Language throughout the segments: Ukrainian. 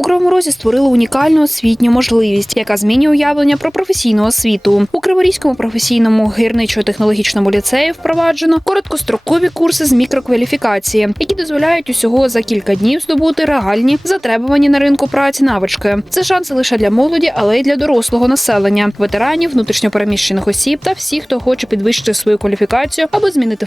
У Кривому Розі створили унікальну освітню можливість, яка змінює уявлення про професійну освіту. У Криворізькому професійному гірничо-технологічному ліцеї впроваджено короткострокові курси з мікрокваліфікації, які дозволяють усього за кілька днів здобути реальні затребувані на ринку праці навички. Це шанси лише для молоді, але й для дорослого населення, ветеранів, внутрішньопереміщених осіб та всіх, хто хоче підвищити свою кваліфікацію або змінити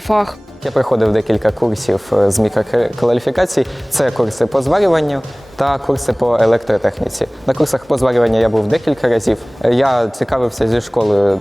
фах. Я проходив декілька курсів е, з мікрокваліфікацій. Це курси по зварюванню та курси по електротехніці. На курсах по зварюванню я був декілька разів. Е, Я цікавився зі школою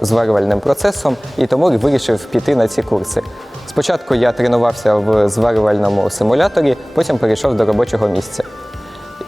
зварювальним процесом і тому вирішив піти на ці курси. Спочатку я тренувався в зварювальному симуляторі, потім перейшов до робочого місця.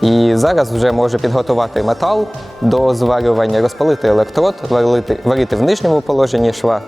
І зараз вже можу підготувати метал до зварювання, розпалити електрод, варити, варити в нижньому положенні шва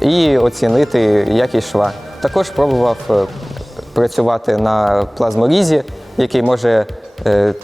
і оцінити якість шва. Також пробував е, працювати на плазморізі, який може е,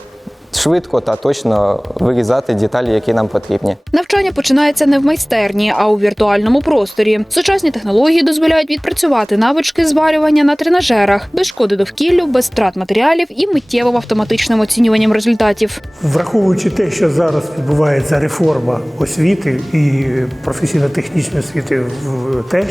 швидко та точно вирізати деталі, які нам потрібні. Навчання починається не в майстерні, а у віртуальному просторі. Сучасні технології дозволяють відпрацювати навички зварювання на тренажерах без шкоди довкіллю, без втрат матеріалів і миттєвим автоматичним оцінюванням результатів. Враховуючи те, що зараз відбувається реформа освіти і професійно-технічної освіти в- теж,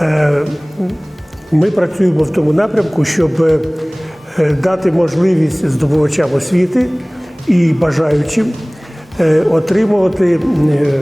е, ми працюємо в тому напрямку, щоб е, дати можливість здобувачам освіти і бажаючим е, отримувати е,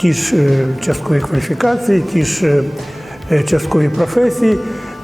ті ж е, часткові кваліфікації, ті ж е, е, часткові професії.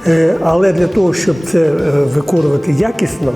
Е, Але для того, щоб це е, виконувати якісно,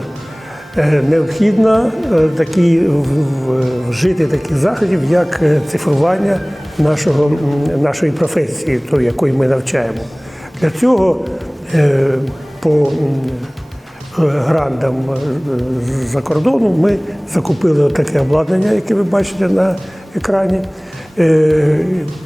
Е, Необхідно е, такі вжити таких заходів, як е, цифрування нашого, нашої професії, тої, якої ми навчаємо. Для цього е, по м, е, з-за кордону ми закупили таке обладнання, яке ви бачите на екрані, е,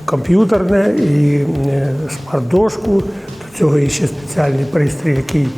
комп'ютерне і е, смарт-дошку. До цього є ще спеціальний пристрій, який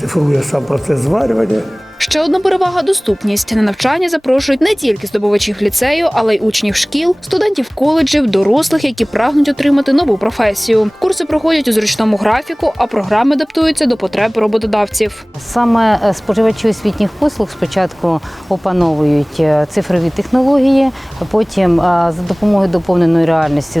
цифрує сам процес зварювання. Ще одна перевага доступність. На навчання запрошують не тільки здобувачів ліцею, але й учнів шкіл, студентів коледжів, дорослих, які прагнуть отримати нову професію. Курси проходять у зручному графіку, а програми адаптуються до потреб роботодавців. Саме е, споживачі освітніх послуг спочатку опановують е, цифрові технології, потім е, за допомогою доповненої реальності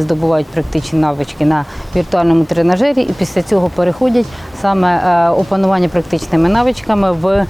здобувають практичні навички на віртуальному тренажері, і після цього переходять саме е, опанування практичними навичками в е,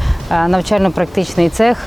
навчально-практичний цех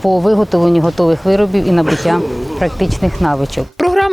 по виготовленню готових виробів і набуття практичних навичок.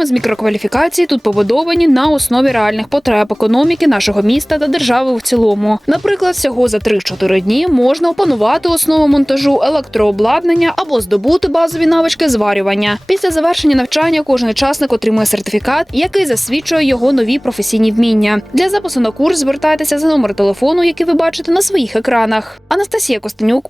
Програми з мікрокваліфікації тут побудовані на основі реальних потреб економіки нашого міста та держави в цілому. Наприклад, всього за 3-4 дні можна опанувати основу монтажу електрообладнання або здобути базові навички зварювання. Після завершення навчання кожен учасник отримує сертифікат, який засвідчує його нові професійні вміння. Для запису на курс звертайтеся за номер телефону, який ви бачите на своїх екранах. Анастасія Костенюк,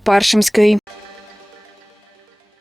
Першимський.